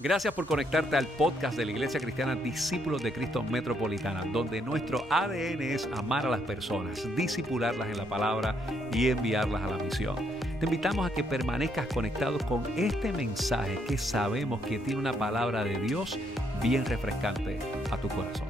Gracias por conectarte al podcast de la Iglesia Cristiana Discípulos de Cristo Metropolitana, donde nuestro ADN es amar a las personas, disipularlas en la palabra y enviarlas a la misión. Te invitamos a que permanezcas conectado con este mensaje que sabemos que tiene una palabra de Dios bien refrescante a tu corazón.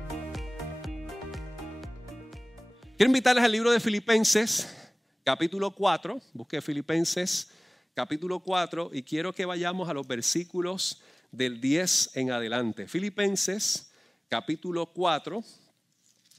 Quiero invitarles al libro de Filipenses, capítulo 4. Busque Filipenses, capítulo 4, y quiero que vayamos a los versículos del 10 en adelante. Filipenses capítulo 4,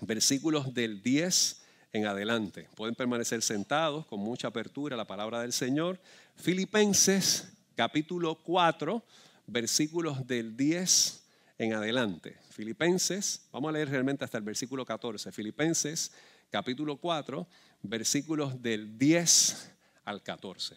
versículos del 10 en adelante. Pueden permanecer sentados con mucha apertura a la palabra del Señor. Filipenses capítulo 4, versículos del 10 en adelante. Filipenses, vamos a leer realmente hasta el versículo 14. Filipenses capítulo 4, versículos del 10 al 14.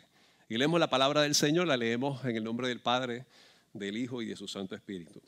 Y leemos la palabra del Señor, la leemos en el nombre del Padre, del Hijo y de su Santo Espíritu.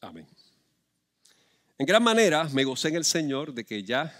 Amén. En gran manera me gocé en el Señor de que ya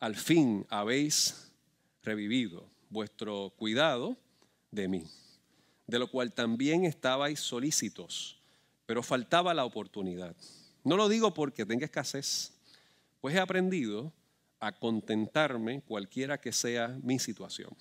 al fin habéis revivido vuestro cuidado de mí, de lo cual también estabais solícitos, pero faltaba la oportunidad. No lo digo porque tenga escasez, pues he aprendido a contentarme cualquiera que sea mi situación.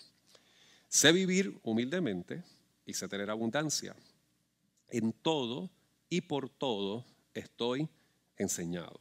Sé vivir humildemente sé tener abundancia. En todo y por todo estoy enseñado.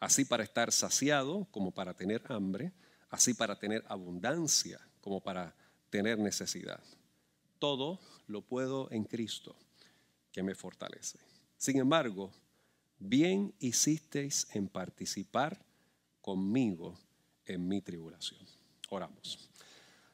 Así para estar saciado como para tener hambre, así para tener abundancia como para tener necesidad. Todo lo puedo en Cristo que me fortalece. Sin embargo, bien hicisteis en participar conmigo en mi tribulación. Oramos.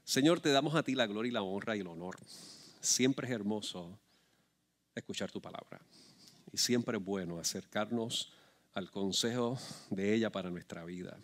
Señor, te damos a ti la gloria y la honra y el honor. Siempre es hermoso escuchar tu palabra. Y siempre es bueno acercarnos al consejo de ella para nuestra vida.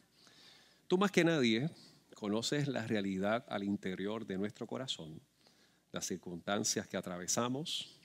Tú más que nadie conoces la realidad al interior de nuestro corazón, las circunstancias que atravesamos,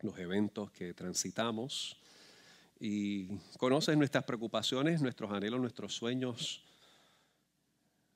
los eventos que transitamos y conoces nuestras preocupaciones, nuestros anhelos, nuestros sueños,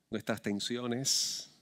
nuestras tensiones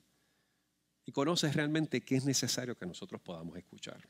y conoces realmente qué es necesario que nosotros podamos escuchar.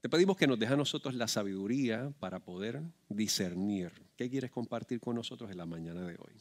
Te pedimos que nos deje a nosotros la sabiduría para poder discernir qué quieres compartir con nosotros en la mañana de hoy.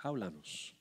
Háblanos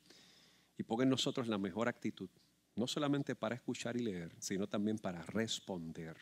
y pon en nosotros la mejor actitud, no solamente para escuchar y leer, sino también para responder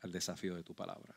al desafío de tu palabra.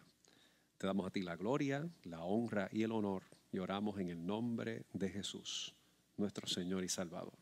Te damos a ti la gloria, la honra y el honor y oramos en el nombre de Jesús, nuestro Señor y Salvador.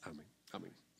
Amén. Amén.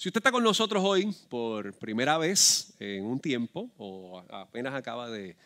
Si usted está con nosotros hoy por primera vez en un tiempo o apenas acaba de,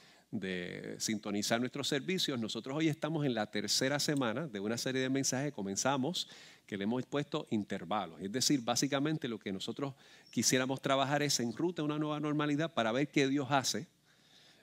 sintonizar nuestros servicios, nosotros hoy estamos en la tercera semana de una serie de mensajes que comenzamos que le hemos puesto intervalos. Es decir, básicamente lo que nosotros quisiéramos trabajar es en ruta a una nueva normalidad para ver qué Dios hace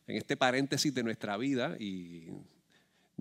en este paréntesis de nuestra vida y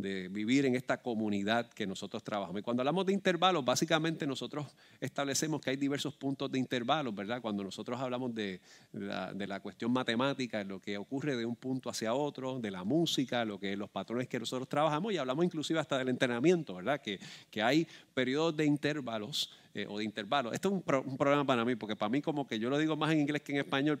de vivir en esta comunidad que nosotros trabajamos. Y cuando hablamos de intervalos, básicamente nosotros establecemos que hay diversos puntos de intervalos, ¿verdad? Cuando nosotros hablamos de, la, de la, cuestión matemática, lo que ocurre de un punto hacia otro, de la música, lo que los patrones que nosotros trabajamos, y hablamos inclusive hasta del entrenamiento, ¿verdad? Que, que hay periodos de intervalos eh, o de intervalos. Esto es un, un, problema para mí, porque para mí como que yo lo digo más en inglés que en español,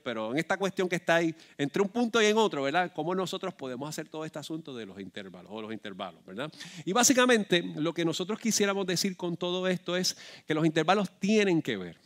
pero en esta cuestión que está ahí, entre un punto y en otro, ¿verdad? ¿Cómo nosotros podemos hacer todo este asunto de los intervalos o los intervalos, ¿verdad? Y básicamente lo que nosotros quisiéramos decir con todo esto es que los intervalos tienen que ver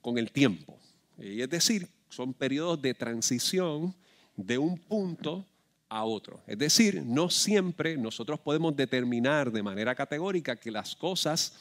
con el tiempo. Y es decir, son periodos de transición de un punto a otro. Es decir, no siempre nosotros podemos determinar de manera categórica que las cosas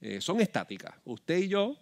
eh, son estáticas. Usted y yo,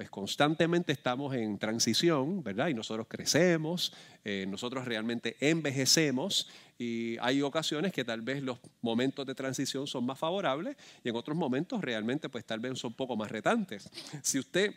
pues constantemente estamos en transición, ¿verdad? Y nosotros crecemos, eh, nosotros realmente envejecemos y hay ocasiones que tal vez los momentos de transición son más favorables y en otros momentos realmente pues tal vez son un poco más retantes. Si usted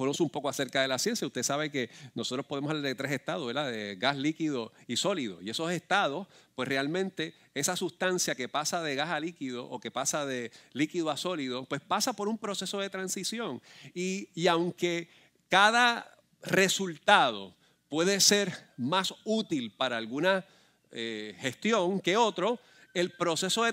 conoce un poco acerca de la ciencia, usted sabe que nosotros podemos hablar de tres estados, ¿verdad? De gas líquido y sólido. Y esos estados, pues realmente esa sustancia que pasa de gas a líquido o que pasa de líquido a sólido, pues pasa por un proceso de transición. Y, aunque cada resultado puede ser más útil para alguna eh, gestión que otro, el proceso de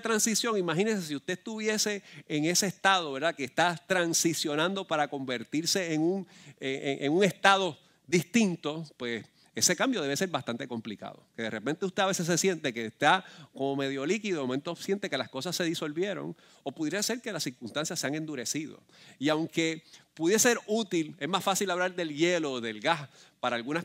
transición, imagínense si usted estuviese en ese estado, ¿verdad? Que está transicionando para convertirse en un, en un estado distinto, pues ese cambio debe ser bastante complicado. Que de repente usted a veces se siente que está como medio líquido, de momento siente que las cosas se disolvieron, o pudiera ser que las circunstancias se han endurecido. Y aunque pudiese ser útil, es más fácil hablar del hielo del gas para algunas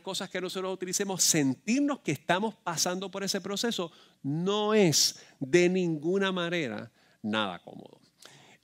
cosas que nosotros utilicemos, sentirnos que estamos pasando por ese proceso no es de ninguna manera nada cómodo.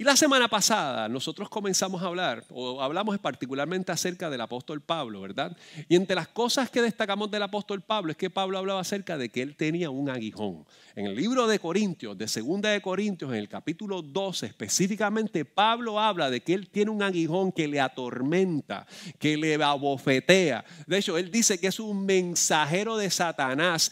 Y la semana pasada nosotros comenzamos a hablar, o hablamos particularmente acerca del apóstol Pablo, ¿verdad? Y entre las cosas que destacamos del apóstol Pablo es que Pablo hablaba acerca de que él tenía un aguijón. En el libro de Corintios, de Segunda de Corintios, en el capítulo 12 específicamente, Pablo habla de que él tiene un aguijón que le atormenta, que le abofetea. De hecho, él dice que es un mensajero de Satanás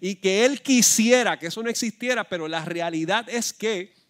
y que él quisiera que eso no existiera, pero la realidad es que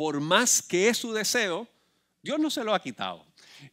por más que es su deseo, Dios no se lo ha quitado.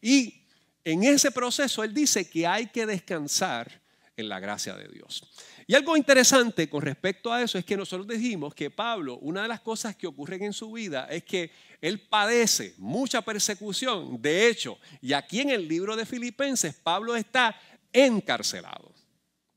Y en ese proceso Él dice que hay que descansar en la gracia de Dios. Y algo interesante con respecto a eso es que nosotros dijimos que Pablo, una de las cosas que ocurren en su vida es que él padece mucha persecución. De hecho, y aquí en el libro de Filipenses, Pablo está encarcelado.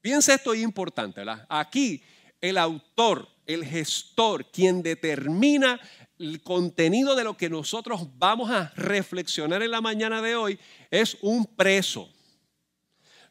Piensa esto es importante, ¿verdad? Aquí el autor, el gestor, quien determina el contenido de lo que nosotros vamos a reflexionar en la mañana de hoy es un preso.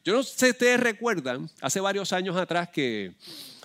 Yo no sé si ustedes recuerdan, hace varios años atrás que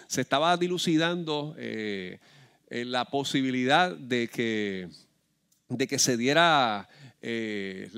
se estaba dilucidando eh, eh, la posibilidad de que, de que se diera eh,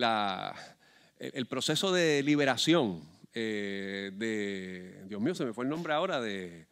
el proceso de liberación de, Dios mío, se me fue el nombre ahora, de,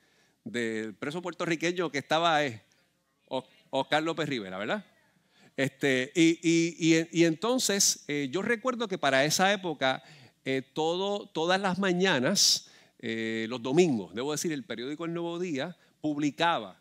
del preso puertorriqueño que estaba Oscar López Rivera, ¿verdad? Este, y, entonces eh, yo recuerdo que para esa época, eh, todas las mañanas, eh, los domingos, debo decir, el periódico El Nuevo Día publicaba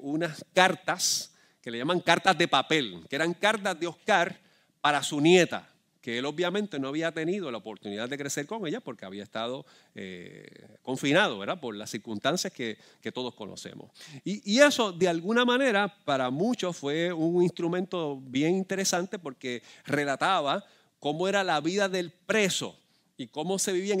unas cartas que le llaman cartas de papel, que eran cartas de Oscar para su nieta que él obviamente no había tenido la oportunidad de crecer con ella porque había estado eh, confinado, ¿verdad? Por las circunstancias que, todos conocemos. Y, y, eso, de alguna manera, para muchos fue un instrumento bien interesante porque relataba cómo era la vida del preso y cómo se vivía en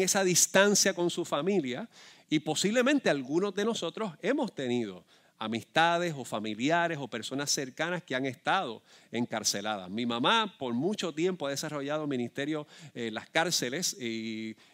esa distancia con su familia. Y posiblemente algunos de nosotros hemos tenido amistades o familiares o personas cercanas que han estado encarceladas. Mi mamá por mucho tiempo ha desarrollado ministerio en las cárceles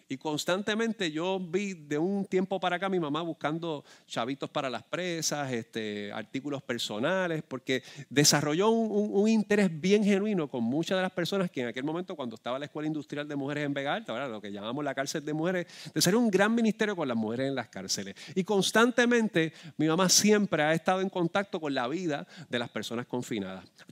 y constantemente yo vi de un tiempo para acá mi mamá buscando chavitos para las presas, este, artículos personales, porque desarrolló un, interés bien genuino con muchas de las personas que en aquel momento, cuando estaba la Escuela Industrial de Mujeres en Vega Alta, lo que llamamos la cárcel de mujeres, desarrolló un gran ministerio con las mujeres en las cárceles. Y constantemente mi mamá siempre ha estado en contacto con la vida de las personas confinadas.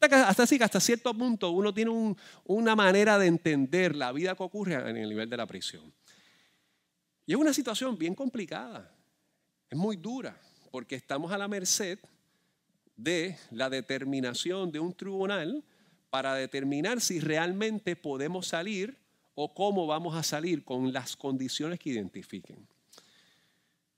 Hasta, hasta así que hasta cierto punto uno tiene una manera de entender la vida que ocurre en el nivel de la prisión. Y es una situación bien complicada, es muy dura, porque estamos a la merced de la determinación de un tribunal para determinar si realmente podemos salir o cómo vamos a salir con las condiciones que identifiquen.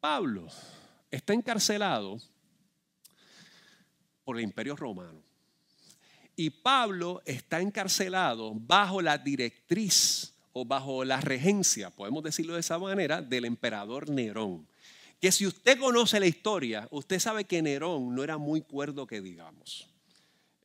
Pablo está encarcelado por el imperio romano. Y Pablo está encarcelado bajo la directriz o bajo la regencia, podemos decirlo de esa manera, del emperador Nerón. Que si usted conoce la historia, usted sabe que Nerón no era muy cuerdo que digamos.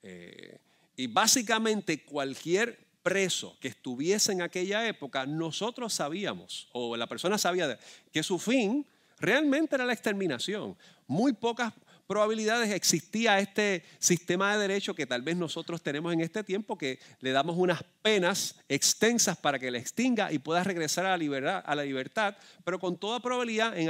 Eh, y básicamente cualquier preso que estuviese en aquella época, nosotros sabíamos, o la persona sabía, que su fin realmente era la exterminación. Muy pocas probabilidades existía este sistema de derecho que tal vez nosotros tenemos en este tiempo, que le damos unas penas extensas para que le extinga y pueda regresar a la, libertad, a la libertad, pero con toda probabilidad en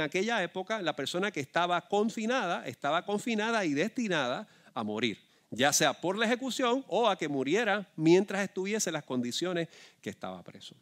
aquella época la persona que estaba confinada estaba confinada y destinada a morir, ya sea por la ejecución o a que muriera mientras estuviese en las condiciones que estaba preso.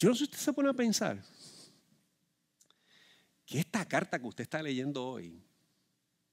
Yo no sé si usted se pone a pensar que esta carta que usted está leyendo hoy,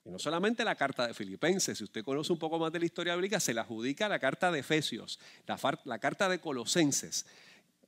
y no solamente la carta de Filipenses, si usted conoce un poco más de la historia bíblica, se la adjudica la carta de Efesios, la, la carta de Colosenses,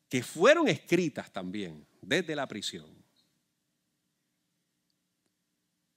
que fueron escritas también desde la prisión.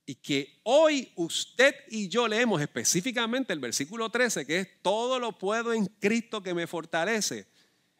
Y que hoy usted y yo leemos específicamente el versículo 13, que es todo lo puedo en Cristo que me fortalece.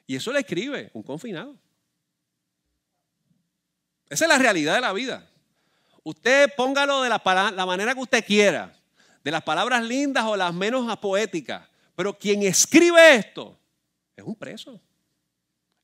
Y eso le escribe un confinado. Esa es la realidad de la vida. Usted póngalo de la, manera que usted quiera, de las palabras lindas o las menos poéticas, pero quien escribe esto es un preso.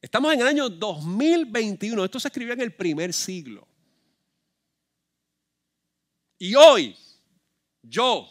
Estamos en el año 2021, esto se escribió en el primer siglo. Y hoy, yo,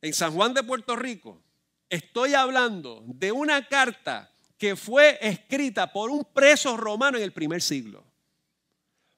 en San Juan de Puerto Rico, estoy hablando de una carta que fue escrita por un preso romano en el primer siglo.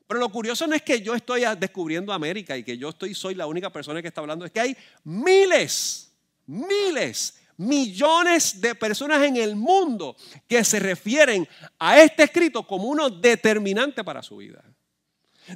Pero lo curioso no es que yo estoy descubriendo América y que yo estoy, soy la única persona que está hablando, es que hay miles, miles, millones de personas en el mundo que se refieren a este escrito como uno determinante para su vida.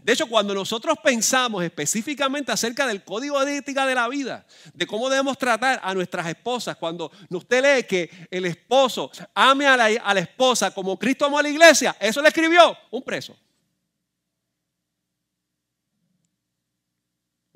De hecho, cuando nosotros pensamos específicamente acerca del código de ética de la vida, de cómo debemos tratar a nuestras esposas, cuando usted lee que el esposo ame a la, a la esposa como Cristo amó a la iglesia, eso le escribió un preso.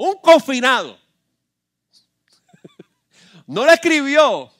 Un confinado. No lo escribió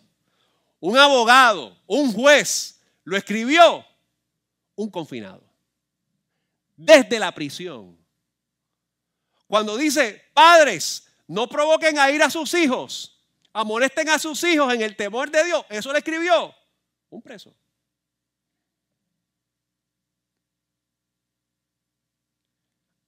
un abogado, un juez, lo escribió un confinado desde la prisión. Cuando dice, padres, no provoquen a ir a sus hijos, amonesten a sus hijos en el temor de Dios, eso le escribió un preso.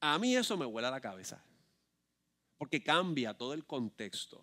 A mí eso me vuela la cabeza, porque cambia todo el contexto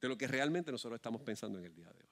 de lo que realmente nosotros estamos pensando en el día de hoy.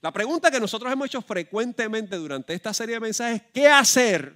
La pregunta que nosotros hemos hecho frecuentemente durante esta serie de mensajes es, ¿qué hacer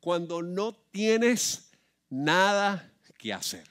cuando no tienes nada que hacer.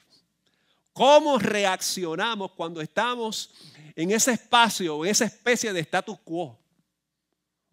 ¿Cómo reaccionamos cuando estamos en ese espacio, en esa especie de status quo?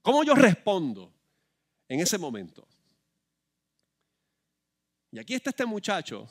¿Cómo yo respondo en ese momento? Y aquí está este muchacho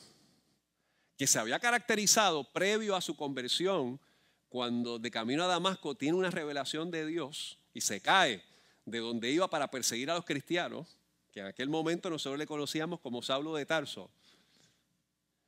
que se había caracterizado previo a su conversión cuando de camino a Damasco tiene una revelación de Dios y se cae de donde iba para perseguir a los cristianos que en aquel momento nosotros le conocíamos como Saulo de Tarso.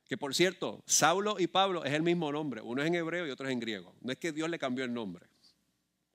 Que por cierto, Saulo y Pablo es el mismo nombre, uno es en hebreo y otro es en griego. No es que Dios le cambió el nombre.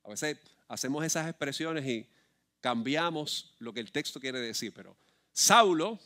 A veces hacemos esas expresiones y cambiamos lo que el texto quiere decir, pero Saulo,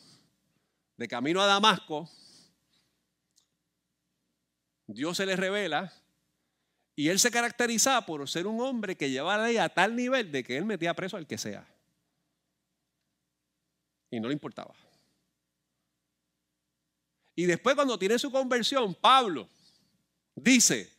de camino a Damasco, Dios se le revela y él se caracterizaba por ser un hombre que llevaba la ley a tal nivel de que él metía preso al que sea y no le importaba. Y después cuando tiene su conversión, Pablo dice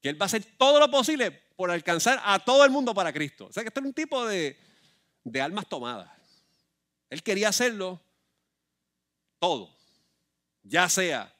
que él va a hacer todo lo posible por alcanzar a todo el mundo para Cristo. O sea que este es un tipo de, de almas tomadas. Él quería hacerlo todo, ya sea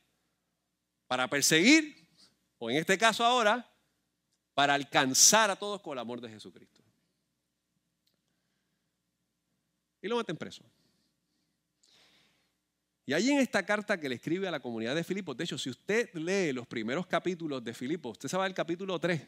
para perseguir o en este caso ahora, para alcanzar a todos con el amor de Jesucristo. Y lo meten preso. Y ahí en esta carta que le escribe a la comunidad de Filipos, de hecho, si usted lee los primeros capítulos de Filipos, usted sabe el capítulo 3,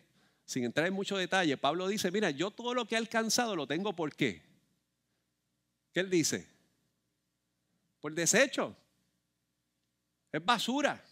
sin entrar en mucho detalle, Pablo dice, mira, yo todo lo que he alcanzado lo tengo por qué. ¿Qué él dice? Por desecho. Es basura.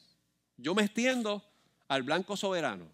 Yo me extiendo al blanco soberano.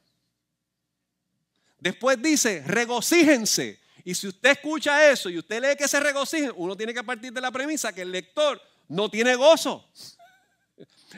Después dice, regocíjense. Y si usted escucha eso y usted lee que se regocijen, uno tiene que partir de la premisa que el lector no tiene gozo.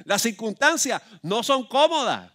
Las circunstancias no son cómodas.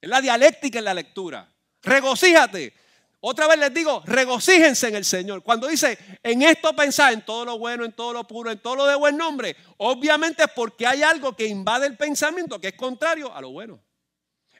Es la dialéctica en la lectura. Regocíjate. Otra vez les digo, regocíjense en el Señor. Cuando dice, en esto pensar, en todo lo bueno, en todo lo puro, en todo lo de buen nombre, obviamente es porque hay algo que invade el pensamiento que es contrario a lo bueno.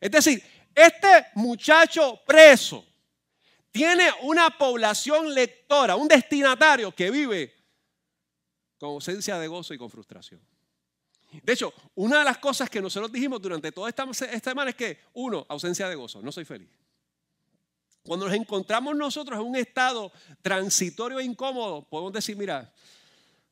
Es decir, este muchacho preso tiene una población lectora, un destinatario que vive con ausencia de gozo y con frustración. De hecho, una de las cosas que nosotros dijimos durante toda esta, semana es que, uno, ausencia de gozo, no soy feliz. Cuando nos encontramos nosotros en un estado transitorio e incómodo, podemos decir, mira,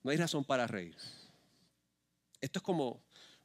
no hay razón para reír. Esto es como,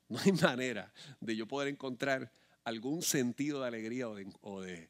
no hay manera de yo poder encontrar algún sentido de alegría o de,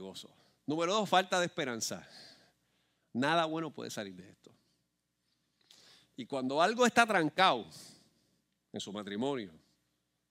gozo. Número dos, falta de esperanza. Nada bueno puede salir de esto. Y cuando algo está trancado en su matrimonio,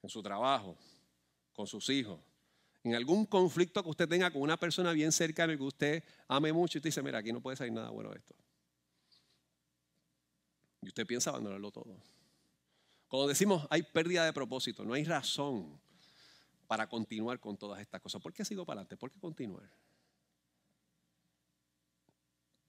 en su trabajo, con sus hijos, en algún conflicto que usted tenga con una persona bien cercana y que usted ame mucho y usted dice, mira, aquí no puede salir nada bueno de esto. usted piensa abandonarlo todo. Cuando decimos hay pérdida de propósito, no hay razón para continuar con todas estas cosas. ¿Por qué sigo para adelante? ¿Por qué continuar?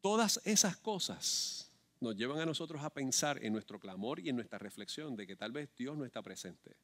Todas esas cosas nos llevan a nosotros a pensar en nuestro clamor y en nuestra reflexión de que tal vez Dios no está presente.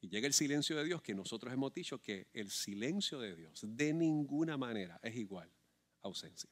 Y llega el silencio de Dios, que nosotros hemos dicho que el silencio de Dios de ninguna manera es igual a ausencia.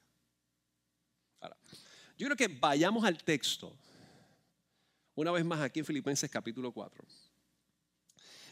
Ahora, yo creo que vayamos al texto, una vez más aquí en Filipenses capítulo 4,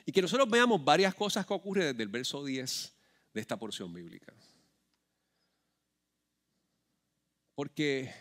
y que nosotros veamos varias cosas que ocurren desde el verso 10 de esta porción bíblica. Porque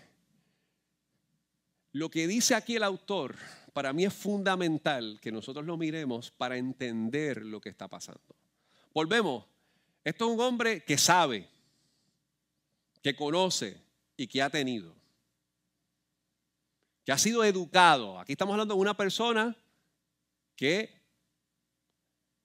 lo que dice aquí el autor, para mí es fundamental que nosotros lo miremos para entender lo que está pasando. Volvemos, esto es un hombre que sabe, que conoce y que ha tenido, que ha sido educado. Aquí estamos hablando de una persona que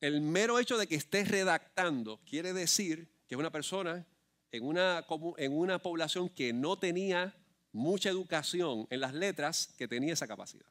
el mero hecho de que esté redactando quiere decir que es una persona en una, en una población que no tenía mucha educación en las letras que tenía esa capacidad.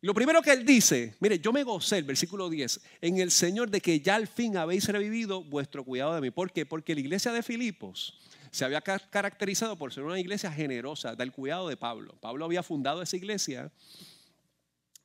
Lo primero que él dice, mire, yo me gocé, el versículo 10, en el Señor de que ya al fin habéis revivido vuestro cuidado de mí. ¿Por qué? Porque la iglesia de Filipos se había caracterizado por ser una iglesia generosa, del cuidado de Pablo. Pablo había fundado esa iglesia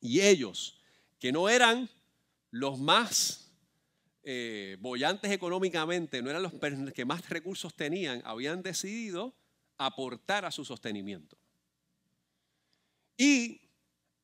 y ellos, que no eran los más eh, bollantes económicamente, no eran los que más recursos tenían, habían decidido aportar a su sostenimiento. Y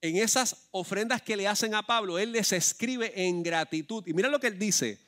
en esas ofrendas que le hacen a Pablo, él les escribe en gratitud. Y mira lo que él dice.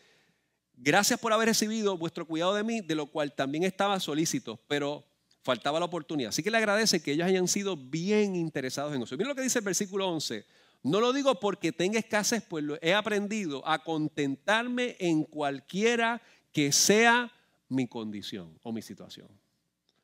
Gracias por haber recibido vuestro cuidado de mí, de lo cual también estaba solícito, pero faltaba la oportunidad. Así que le agradece que ellos hayan sido bien interesados en eso. Mira lo que dice el versículo 11. No lo digo porque tenga escasez, pues he aprendido a contentarme en cualquiera que sea mi condición o mi situación.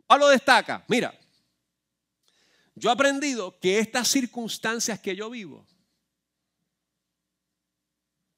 Pablo destaca, mira, yo he aprendido que estas circunstancias que yo vivo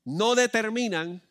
no determinan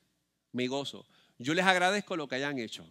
mi gozo. Yo les agradezco lo que hayan hecho.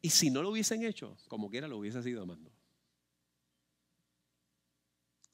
Y si no lo hubiesen hecho, como quiera lo hubiese sido amando.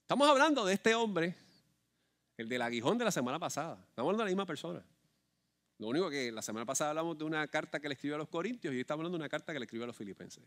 Estamos hablando de este hombre, el del aguijón de la semana pasada. Estamos hablando de la misma persona. Lo único que la semana pasada hablamos de una carta que le escribió a los Corintios y hoy estamos hablando de una carta que le escribió a los Filipenses.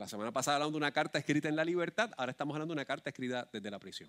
La semana pasada hablamos de una carta escrita en la libertad, ahora estamos hablando de una carta escrita desde la prisión,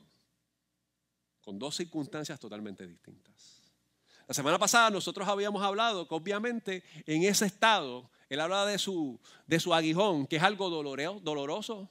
con dos circunstancias totalmente distintas. La semana pasada nosotros habíamos hablado que obviamente en ese estado, él hablaba de su, de su aguijón, que es algo doloroso,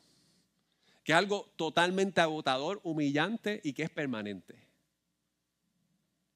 que es algo totalmente agotador, humillante y que es permanente.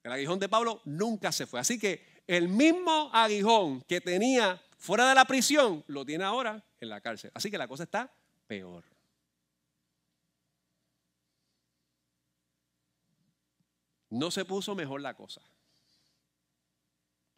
El aguijón de Pablo nunca se fue. Así que el mismo aguijón que tenía fuera de la prisión, lo tiene ahora en la cárcel. Así que la cosa está peor. No se puso mejor la cosa.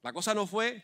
La cosa no fue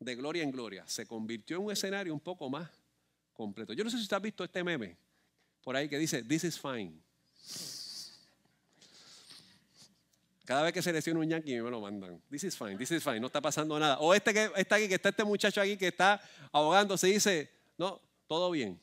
de gloria en gloria, se convirtió en un escenario un poco más completo. Yo no sé si usted ha visto este meme por ahí que dice, this is fine. Cada vez que se lesiona un yankee me lo mandan. This is fine, this is fine, no está pasando nada. O este que está aquí, que está este muchacho aquí que está ahogando, se dice, no, todo bien.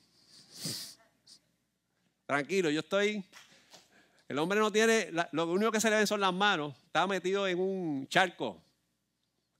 Tranquilo, yo estoy. El hombre no tiene, lo único que se le ven son las manos. Está metido en un charco,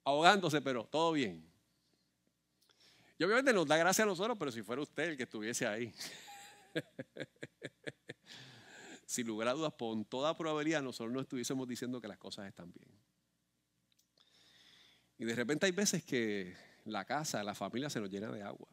ahogándose, pero todo bien. Y obviamente nos da gracia a nosotros, pero si fuera usted el que estuviese ahí. sin lugar a dudas, con toda probabilidad, nosotros no estuviésemos diciendo que las cosas están bien. Y de repente hay veces que la casa, la familia se nos llena de agua.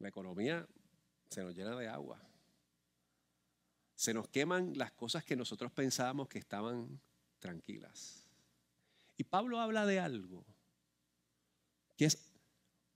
La economía se nos llena de agua. Se nos queman las cosas que nosotros pensábamos que estaban tranquilas. Y Pablo habla de algo que es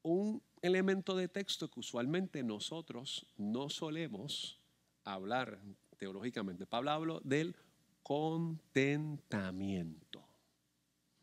un elemento de texto que usualmente nosotros no solemos hablar teológicamente. Pablo habló del contentamiento.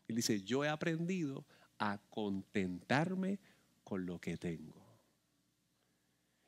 Él dice, yo he aprendido a contentarme con lo que tengo.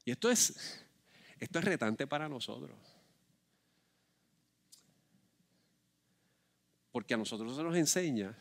Y esto es, esto es retante para nosotros. Porque a nosotros se nos enseña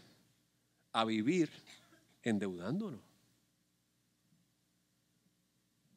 a vivir endeudándonos.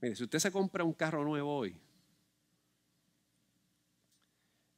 Mire, si usted se compra un carro nuevo hoy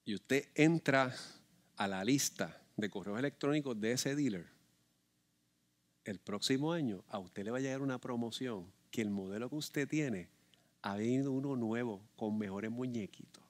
y usted entra a la lista de correos electrónicos de ese dealer, el próximo año a usted le va a llegar una promoción que el modelo que usted tiene ha venido uno nuevo con mejores muñequitos.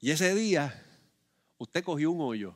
Y ese día usted cogió un hoyo.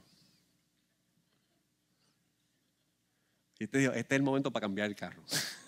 Y usted dijo, este es el momento para cambiar el carro.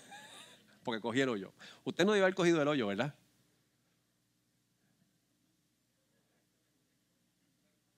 Porque cogí el hoyo. Usted no debe haber cogido el hoyo, ¿verdad?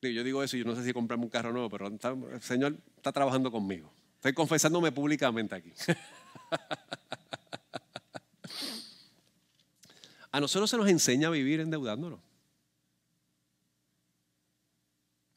Yo digo eso y yo no sé si comprarme un carro nuevo, pero el Señor está trabajando conmigo. Estoy confesándome públicamente aquí. a nosotros se nos enseña a vivir endeudándonos.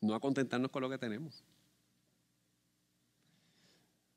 No a contentarnos con lo que tenemos.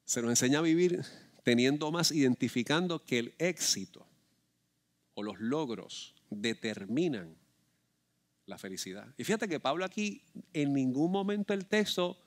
Se nos enseña a vivir teniendo más, identificando que el éxito o los logros determinan la felicidad. Y fíjate que Pablo aquí en ningún momento el texto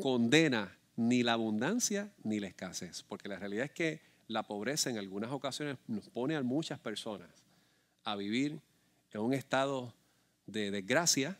condena ni la abundancia ni la escasez, porque la realidad es que la pobreza en algunas ocasiones nos pone a muchas personas a vivir en un estado de desgracia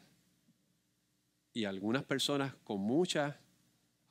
y algunas personas con mucha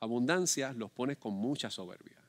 abundancia los pone con mucha soberbia.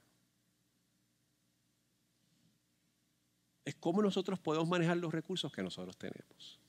Es cómo nosotros podemos manejar los recursos que nosotros tenemos.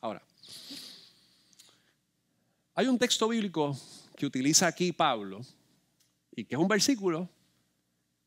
Ahora, hay un texto bíblico que utiliza aquí Pablo y que es un versículo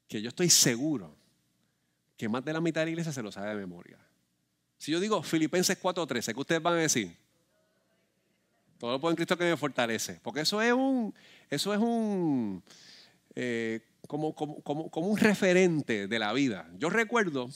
que yo estoy seguro que más de la mitad de la iglesia se lo sabe de memoria. Si yo digo Filipenses 4:13, ¿qué ustedes van a decir? Todo lo puedo en Cristo que me fortalece. Porque eso es un, eso es un, eh, como, como, un referente de la vida. Yo recuerdo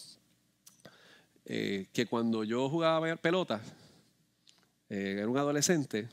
eh, que cuando yo jugaba pelota, eh, era un adolescente,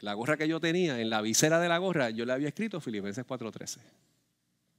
la gorra que yo tenía, en la visera de la gorra, yo le había escrito Filipenses 4:13.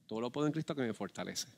Todo lo puedo en Cristo que me fortalece.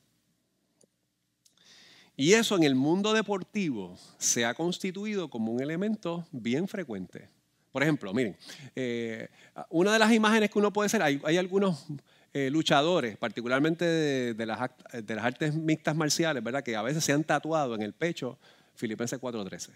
Y eso en el mundo deportivo se ha constituido como un elemento bien frecuente. Por ejemplo, miren, eh, una de las imágenes que uno puede hacer, hay, algunos eh, luchadores, particularmente de, las, de, las, artes mixtas marciales, ¿verdad? Que a veces se han tatuado en el pecho Filipenses 4:13.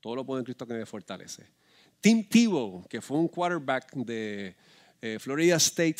Todo lo puedo en Cristo que me fortalece. Tim Tebow, que fue un quarterback de eh, Florida State,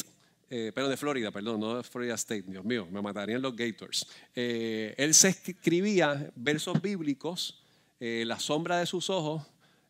eh, pero de Florida, perdón, no de Florida State, Dios mío, me matarían los Gators. Eh, él se escribía versos bíblicos, la sombra de sus ojos,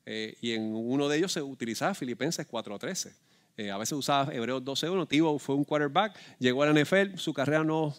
y en uno de ellos se utilizaba Filipenses 4.13. a veces usaba Hebreos 12.1. Tebow fue un quarterback, llegó a la NFL, su carrera no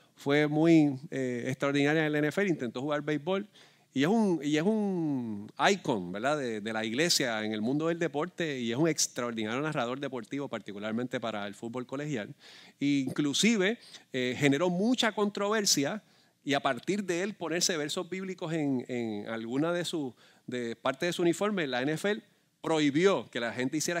fue muy extraordinaria en la NFL, intentó jugar béisbol y es un, y es un icon ¿verdad? De, la iglesia en el mundo del deporte y es un extraordinario narrador deportivo, particularmente para el fútbol colegial. inclusive eh, generó mucha controversia y a partir de él ponerse versos bíblicos en, en alguna de sus de parte de su uniforme, la NFL prohibió que la gente hiciera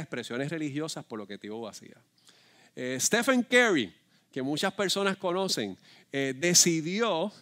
expresiones religiosas por lo que Tibo hacía. Eh, Stephen Curry, que muchas personas conocen, eh, decidió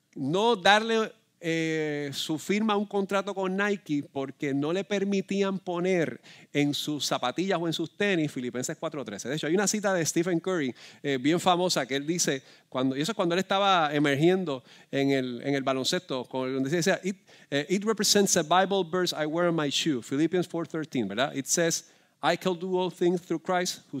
no darle eh, su firma un contrato con Nike porque no le permitían poner en sus zapatillas o en sus tenis Filipenses 4.13. De hecho, hay una cita de Stephen Curry eh, bien famosa que él dice, cuando, y eso es cuando él estaba emergiendo en el, en el baloncesto, donde decía, it, eh, it represents a Bible verse I wear on my shoe, Philippians 4.13, ¿verdad? It says, I can do all things through Christ who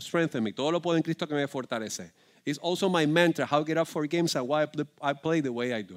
strengthens me. Todo lo puedo en Cristo que me fortalece. It's also my mantra, how to get up for games and why I play the way I do.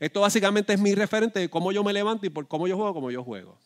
Esto básicamente es mi referente de cómo yo me levanto y por cómo yo juego, como yo juego.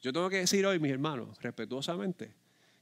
Yo tengo que decir hoy, mis hermanos, respetuosamente,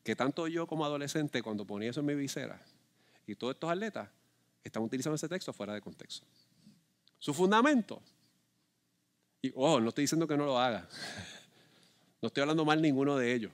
que tanto yo como adolescente, cuando ponía eso en mi visera, y todos estos atletas están utilizando ese texto fuera de contexto. Su fundamento. Y, oh, no estoy diciendo que no lo haga. No estoy hablando mal ninguno de ellos.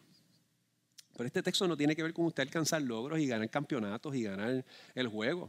Pero este texto no tiene que ver con usted alcanzar logros y ganar campeonatos y ganar el juego.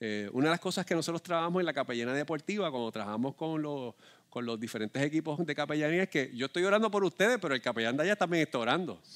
Eh, una de las cosas que nosotros trabajamos en la capellana deportiva, cuando trabajamos con los, con los diferentes equipos de capellanía, es que yo estoy orando por ustedes, pero el capellán de allá también está orando.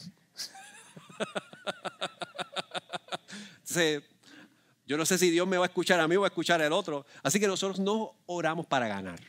yo no sé si Dios me va a escuchar a mí o a escuchar al otro. Así que nosotros no oramos para ganar.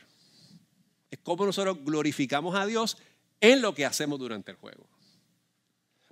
Es como nosotros glorificamos a Dios en lo que hacemos durante el juego.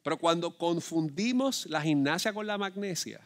Pero cuando confundimos la gimnasia con la magnesia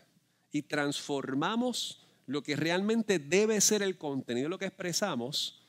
y transformamos lo que realmente debe ser el contenido lo que expresamos,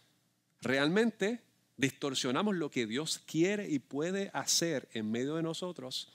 realmente distorsionamos lo que Dios quiere y puede hacer en medio de nosotros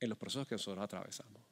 en los procesos que nosotros atravesamos.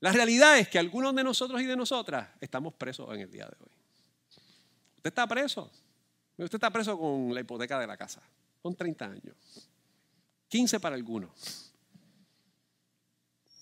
La realidad es que algunos de nosotros y de nosotras estamos presos en el día de hoy. Usted está preso. Usted está preso con la hipoteca de la casa. Son 30 años. 15 para algunos.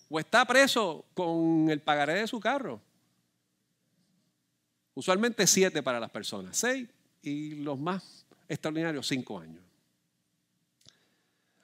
O está preso con el pagaré de su carro. Usualmente 7 para las personas. 6 y los más extraordinarios 5 años.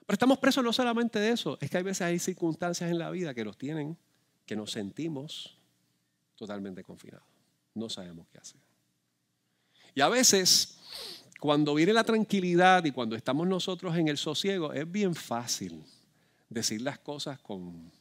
Pero estamos presos no solamente de eso, es que hay veces hay circunstancias en la vida que nos tienen, que nos sentimos totalmente confinados. No sabemos qué hacer. Y a veces, cuando viene la tranquilidad y cuando estamos nosotros en el sosiego, es bien fácil decir las cosas con,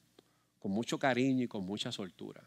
con mucho cariño y con mucha soltura.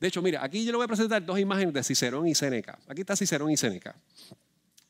De hecho, mira, aquí yo le voy a presentar dos imágenes de Cicerón y Séneca. Aquí está Cicerón y Séneca.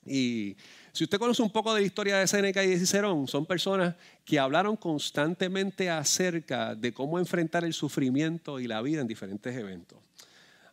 Y si usted conoce un poco de la historia de Séneca y de Cicerón, son personas que hablaron constantemente acerca de cómo enfrentar el sufrimiento y la vida en diferentes eventos.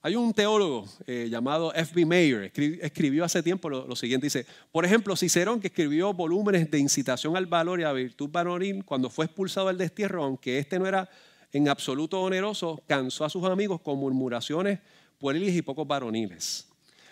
Hay un teólogo eh, llamado F.B. Mayer, escribió hace tiempo lo, siguiente, dice, por ejemplo, Cicerón, que escribió volúmenes de incitación al valor y a virtud varonil, cuando fue expulsado del destierro, aunque este no era en absoluto oneroso, cansó a sus amigos con murmuraciones pueriles y pocos varoniles.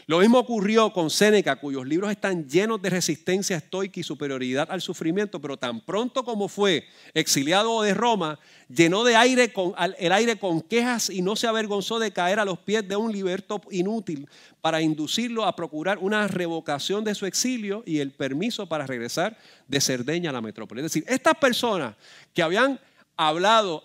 Lo mismo ocurrió con Séneca, cuyos libros están llenos de resistencia estoica y superioridad al sufrimiento, pero tan pronto como fue exiliado de Roma, llenó de aire con, el aire con quejas y no se avergonzó de caer a los pies de un liberto inútil para inducirlo a procurar una revocación de su exilio y el permiso para regresar de Cerdeña a la metrópoli. Es decir, estas personas que habían hablado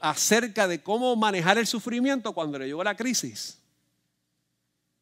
acerca de cómo manejar el sufrimiento cuando le llegó la crisis,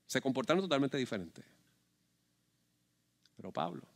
se comportaron totalmente diferentes. Pero Pablo,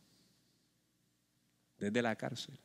desde la cárcel,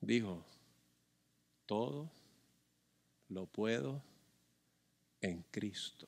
dijo, todo lo puedo en Cristo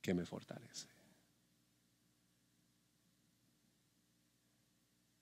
que me fortalece.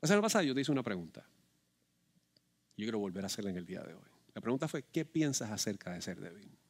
La semana pasada yo te hice una pregunta. Yo quiero volver a hacerla en el día de hoy. La pregunta fue, ¿qué piensas acerca de ser débil?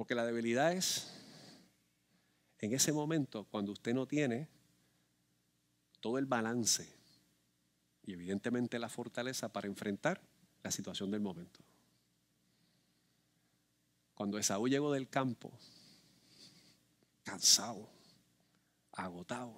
Porque la debilidad es en ese momento cuando usted no tiene todo el balance y evidentemente la fortaleza para enfrentar la situación del momento. Cuando Esaú llegó del campo, cansado, agotado,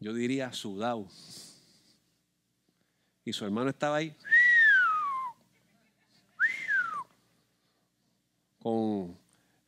yo diría sudado, y su hermano estaba ahí con,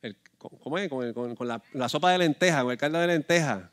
el, con, con, la, sopa de lenteja, con el caldo de lenteja.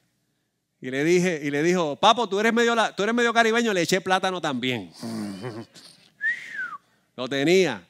Y le dije, y le dijo, papo, tú eres medio, tú eres medio caribeño, le eché plátano también. Lo tenía.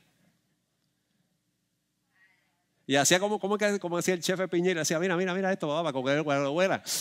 Y hacía como, como, que, como decía el chef Piñera, decía, mira, mira, mira esto, papá, para coger cuando vuela.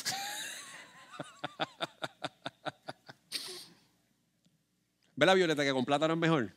¿Ve la Violeta que con plátano es mejor?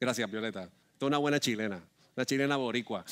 Gracias, Violeta. Es una buena chilena. La chilena boricua.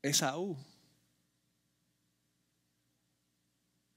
Esaú,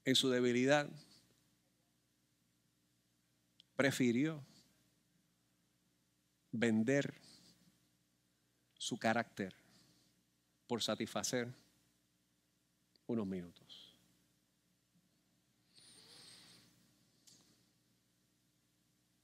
en su debilidad, prefirió vender su carácter por satisfacer unos minutos.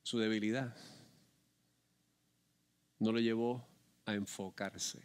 Su debilidad no lo llevó a enfocarse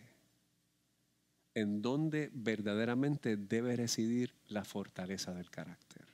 en dónde verdaderamente debe residir la fortaleza del carácter.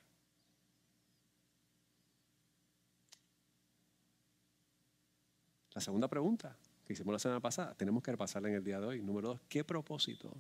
La segunda pregunta que hicimos la semana pasada, tenemos que repasarla en el día de hoy. Número dos, ¿qué propósito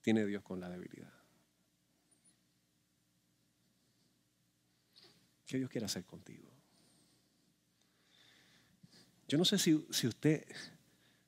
tiene Dios con la debilidad? ¿Qué Dios quiere hacer contigo? Yo no sé si, usted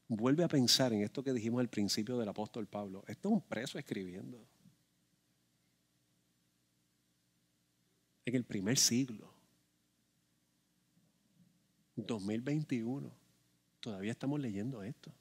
vuelve a pensar en esto que dijimos al principio del apóstol Pablo. Esto es un preso escribiendo. En el primer siglo. 2021. Todavía estamos leyendo esto.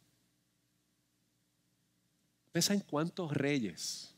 ¿Ustedes saben cuántos reyes,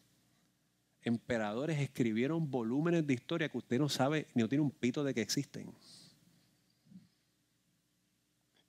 emperadores escribieron volúmenes de historia que usted no sabe ni tiene un pito de que existen?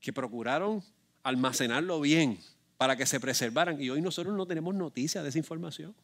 Que procuraron almacenarlo bien para que se preservaran y hoy nosotros no tenemos noticia de esa información.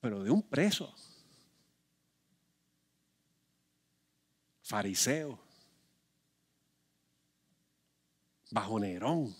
Pero de un preso, fariseo, bajo Nerón,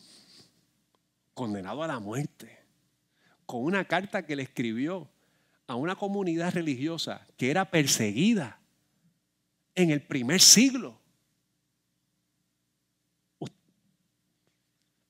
condenado a la muerte, con una carta que le escribió a una comunidad religiosa que era perseguida en el primer siglo.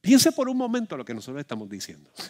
Piense por un momento lo que nosotros estamos diciendo.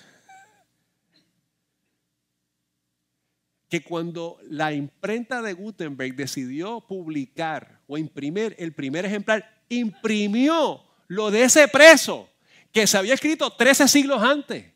Que cuando la imprenta de Gutenberg decidió publicar o imprimir el primer ejemplar, imprimió lo de ese preso que se había escrito 13 siglos antes.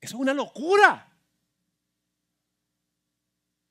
Eso es una locura.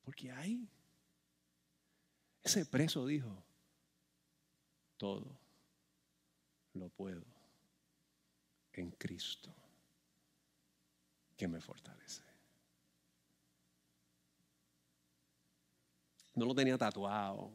Porque ahí ese preso dijo, todo lo puedo en Cristo que me fortalece. No lo tenía tatuado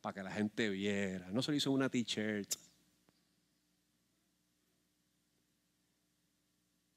para que la gente viera. No se lo hizo una t-shirt.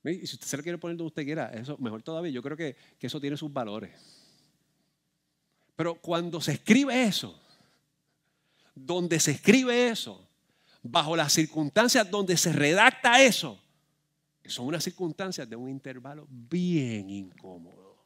Y si usted se lo quiere poner donde usted quiera, eso mejor todavía. Yo creo que, que eso tiene sus valores. Pero cuando se escribe eso, donde se escribe eso, bajo las circunstancias donde se redacta eso, son unas circunstancias de un intervalo bien incómodo.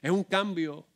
Es un cambio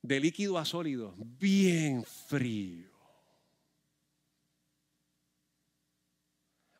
de líquido a sólido, bien frío.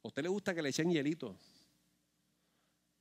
¿A usted le gusta que le echen hielito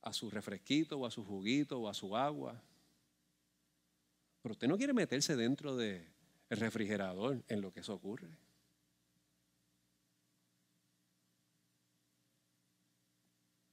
a su refresquito o a su juguito o a su agua? Pero usted no quiere meterse dentro del refrigerador en lo que eso ocurre.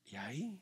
Y ahí,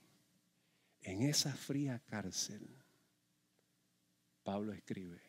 en esa fría cárcel, Pablo escribe,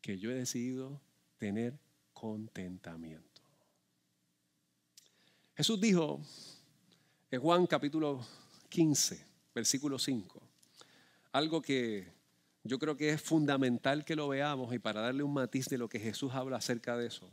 que yo he decidido tener contentamiento. Jesús dijo en Juan capítulo 15, versículo 5, algo que yo creo que es fundamental que lo veamos y para darle un matiz de lo que Jesús habla acerca de eso.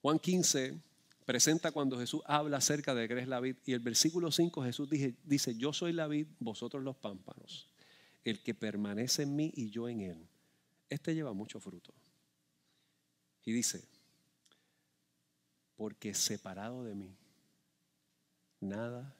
Juan 15 presenta cuando Jesús habla acerca de que es la vid y el versículo 5 Jesús dice, dice, yo soy la vid, vosotros los pámpanos, el que permanece en mí y yo en él este lleva mucho fruto. Y dice, porque separado de mí, nada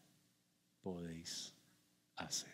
podéis hacer.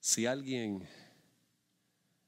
Si alguien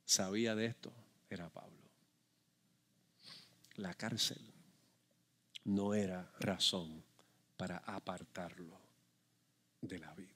sabía de esto, era Pablo. La cárcel no era razón para apartarlo de la vida.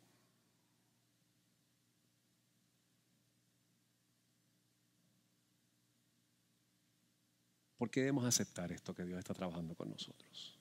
¿Por qué debemos aceptar esto que Dios está trabajando con nosotros?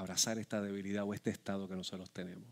Abrazar esta debilidad o este estado que nosotros tenemos.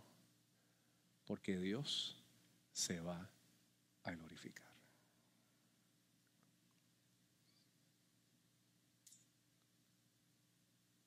Porque Dios se va a glorificar.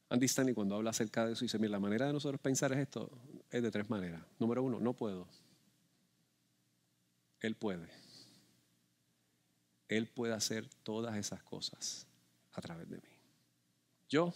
Andy Stanley cuando habla acerca de eso dice, mira, la manera de nosotros pensar es esto, es de tres maneras. Número uno, no puedo. Él puede. Él puede hacer todas esas cosas a través de mí. Yo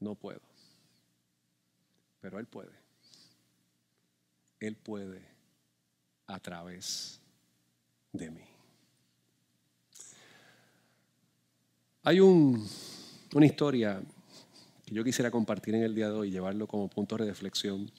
no puedo, pero Él puede. Él puede a través de mí. Hay un, una historia que yo quisiera compartir en el día de hoy llevarlo como punto de reflexión,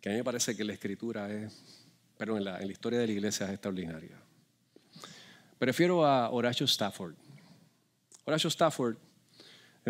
que a mí me parece que la escritura es, pero en la, en la historia de la iglesia es extraordinaria. Prefiero a Horacio Stafford. Horacio Stafford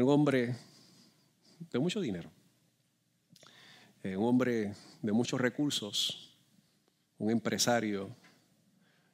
un hombre de mucho dinero, un hombre de muchos recursos, un empresario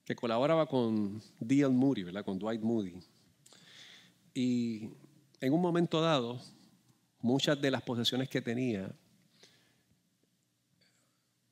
que colaboraba con D.L. Moody, ¿verdad? con Dwight Moody. Y en un momento dado, muchas de las posesiones que tenía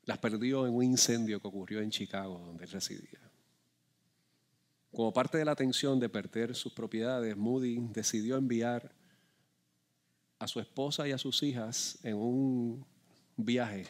las perdió en un incendio que ocurrió en Chicago, donde él residía. Como parte de la tensión de perder sus propiedades, Moody decidió enviar a su esposa y a sus hijas en un viaje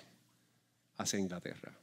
hacia Inglaterra.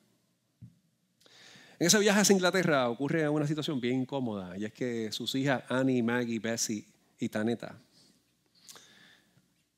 En ese viaje hacia Inglaterra ocurre una situación bien incómoda y es que sus hijas Annie, Maggie, Bessie y Taneta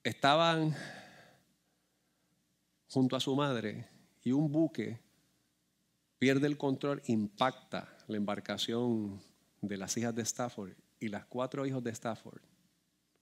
estaban junto a su madre y un buque pierde el control, impacta la embarcación de las hijas de Stafford y las cuatro hijos de Stafford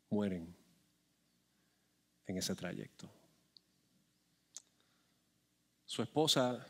mueren en ese trayecto. Su esposa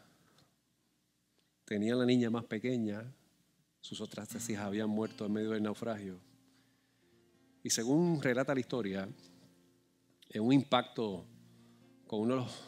tenía la niña más pequeña, sus otras tres hijas habían muerto en medio del naufragio. Y según relata la historia, en un impacto con uno de los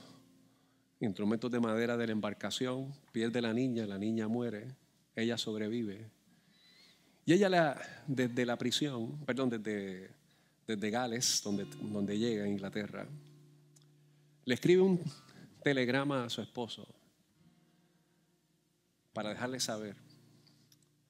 instrumentos de madera de la embarcación, pierde la niña, la niña muere, ella sobrevive. Y ella desde la prisión, perdón, desde, desde Gales, donde, donde llega a Inglaterra, le escribe un telegrama a su esposo para dejarle saber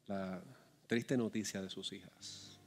la triste noticia de sus hijas.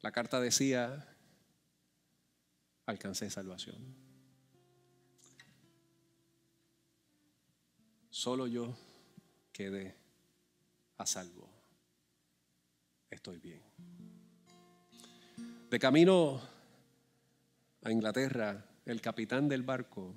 La carta decía, alcancé salvación. Solo yo quedé a salvo. Estoy bien. De camino a Inglaterra, el capitán del barco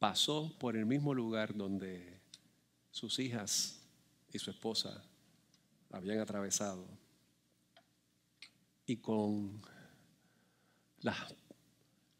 pasó por el mismo lugar donde sus hijas y su esposa habían atravesado. Y con las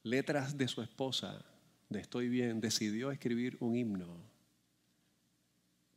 letras de su esposa de Estoy bien, decidió escribir un himno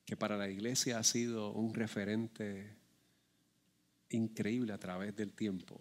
que para la iglesia ha sido un referente increíble a través del tiempo,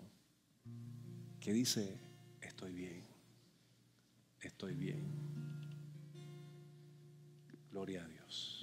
que dice, estoy bien, estoy bien. Gloria a Dios.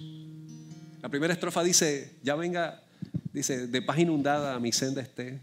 La primera estrofa dice, ya venga, dice, de paz inundada a mi senda esté,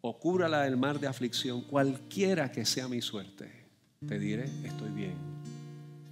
o cúrala el mar de aflicción, cualquiera que sea mi suerte te diré, estoy bien,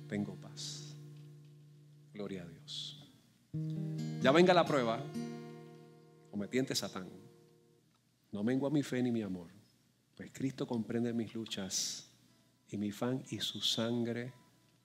tengo paz. Gloria a Dios. Ya venga la prueba, o me tiente Satán. No vengo a mi fe ni mi amor, pues Cristo comprende mis luchas y mi fan y su sangre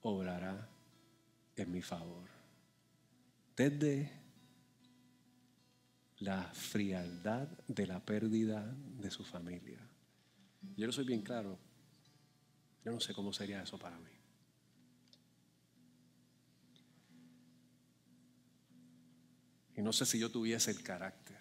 obrará en mi favor. Desde la frialdad de la pérdida de su familia. Yo lo soy bien claro, yo no sé cómo sería eso para mí. Y no sé si yo tuviese el carácter.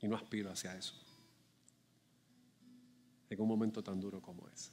Y no aspiro hacia eso. En un momento tan duro como ese.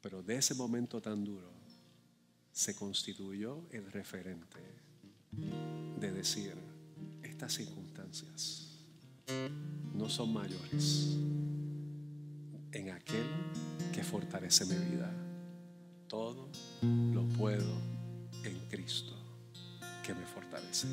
Pero de ese momento tan duro se constituyó el referente de decir, estas circunstancias no son mayores en aquel que fortalece mi vida. Todo lo puedo en Cristo que me fortalece.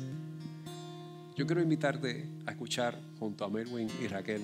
Yo quiero invitarte a escuchar junto a Melwin y Raquel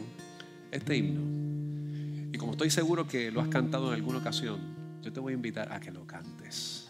este himno. Y como estoy seguro que lo has cantado en alguna ocasión, yo te voy a invitar a que lo cantes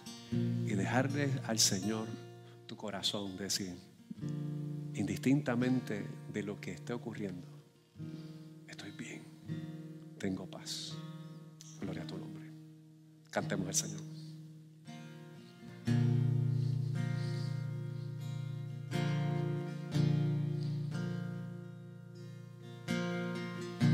y dejarle al Señor tu corazón decir, indistintamente de lo que esté ocurriendo, tengo paz. Gloria a tu nombre. Cantemos al Señor.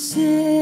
Mi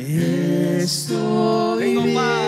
Estoy Tengo paz.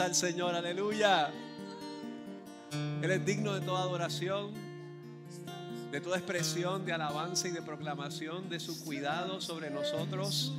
Al Señor, aleluya. Él es digno de toda adoración, de toda expresión de alabanza y de proclamación de su cuidado sobre nosotros,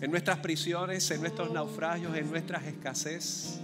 en nuestras prisiones, en nuestros naufragios, en nuestras escasez.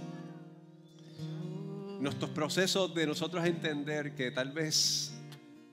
Nuestros procesos de nosotros entender que tal vez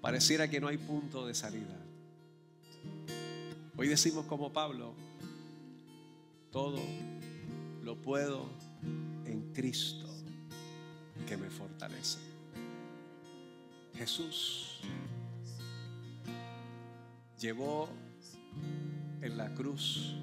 pareciera que no hay punto de salida. Hoy decimos como Pablo, todo lo puedo en Cristo que me fortalece. Jesús llevó en la cruz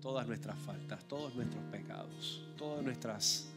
todas nuestras faltas, todos nuestros pecados, todas nuestras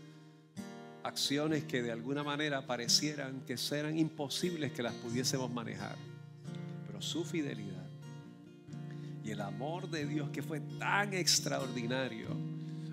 acciones que de alguna manera parecieran que eran imposibles que las pudiésemos manejar. Pero su fidelidad y el amor de Dios que fue tan extraordinario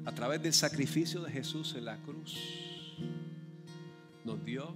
a través del sacrificio de Jesús en la cruz nos dio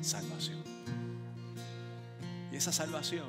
salvación. Y esa salvación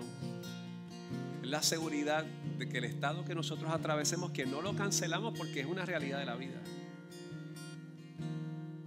es la seguridad de que el estado que nosotros atravesemos, que no lo cancelamos porque es una realidad de la vida,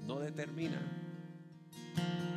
no determina,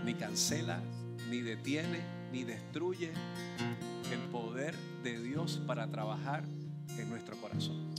ni cancela, ni detiene, ni destruye el poder de Dios para trabajar en nuestro corazón.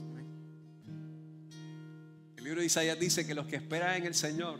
El libro de Isaías dice que los que esperan en el Señor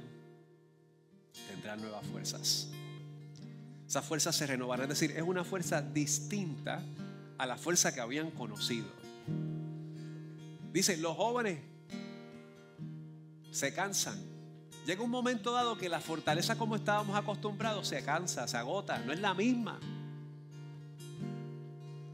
tendrán nuevas fuerzas. Esas fuerzas se renovarán, es decir, es una fuerza distinta a la fuerza que habían conocido. Dice, los jóvenes se cansan. Llega un momento dado que la fortaleza como estábamos acostumbrados se cansa, se agota, no es la misma.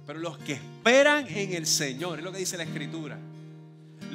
Pero los que esperan en el Señor, es lo que dice la Escritura,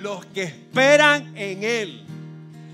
los que esperan en Él,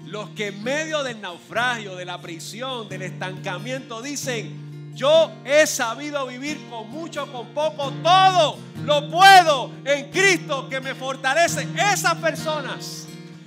los que en medio del naufragio, de la prisión, del estancamiento dicen, yo he sabido vivir con mucho, con poco, todo lo puedo en Cristo que me fortalece. Esas personas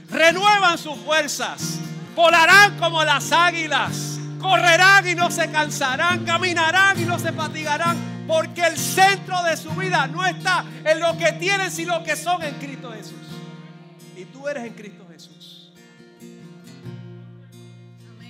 renuevan sus fuerzas, volarán como las águilas, correrán y no se cansarán, caminarán y no se fatigarán, porque el centro de su vida no está en lo que tienen, sino lo que son en Cristo Jesús. Y tú eres en Cristo Jesús.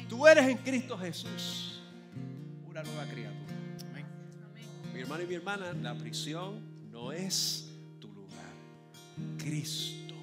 Tú eres en Cristo Jesús una nueva criatura. Mi hermano y mi hermana, la prisión no es tu lugar. Cristo.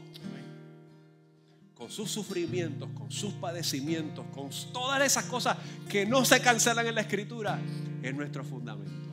Con sus sufrimientos, con sus padecimientos, con todas esas cosas que no se cancelan en la escritura, es nuestro fundamento.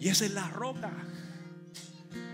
Y esa es la roca.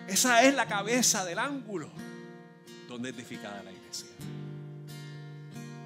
Esa es la cabeza del ángulo donde edificada la iglesia.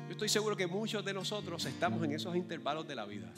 Yo estoy seguro que muchos de nosotros estamos en esos intervalos de la vida.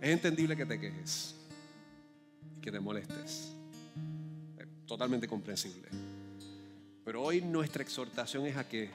Es entendible que te quejes y que te molestes. Es totalmente comprensible. Pero hoy nuestra exhortación es a que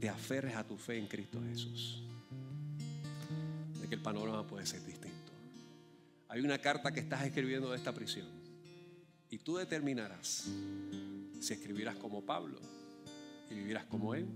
te aferres a tu fe en Cristo Jesús. De que el panorama puede ser distinto. Hay una carta que estás escribiendo de esta prisión. Y tú determinarás si escribirás como Pablo y vivirás como él,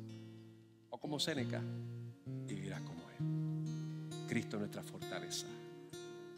o como Séneca y vivirás como él. Cristo nuestra fortaleza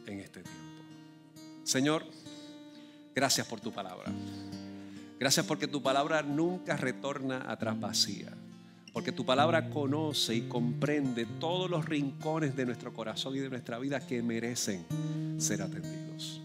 en este tiempo. Señor, gracias por tu palabra. Gracias porque tu palabra nunca retorna atrás vacía. Porque tu palabra conoce y comprende todos los rincones de nuestro corazón y de nuestra vida que merecen ser atendidos.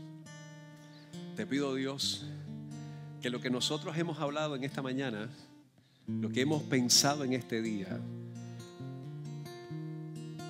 Te pido Dios que lo que nosotros hemos hablado en esta mañana, lo que hemos pensado en este día,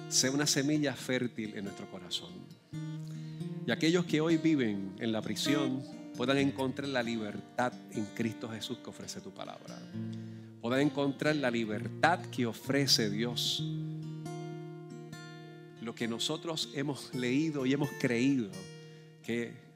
sea una semilla fértil en nuestro corazón. Y aquellos que hoy viven en la prisión puedan encontrar la libertad en Cristo Jesús que ofrece tu palabra. Puedan encontrar la libertad que ofrece Dios. Lo que nosotros hemos leído y hemos creído que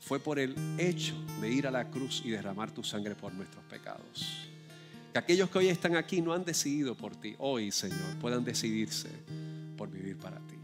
fue por el hecho de ir a la cruz y derramar tu sangre por nuestros pecados. Que aquellos que hoy están aquí no han decidido por ti, hoy Señor, puedan decidirse por vivir para ti.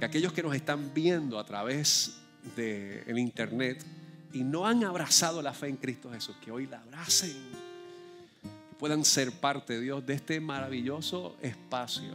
Que aquellos que nos están viendo a través del internet y no han abrazado la fe en Cristo Jesús, que hoy la abracen y puedan ser parte, Dios, de este maravilloso espacio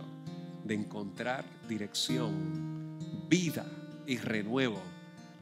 de encontrar dirección, vida y renuevo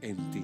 en ti.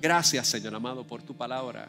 Gracias, Señor amado, por tu palabra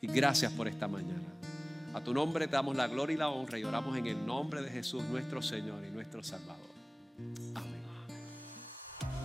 y gracias por esta mañana. A tu nombre te damos la gloria y la honra y oramos en el nombre de Jesús, nuestro Señor y nuestro Salvador. Amén.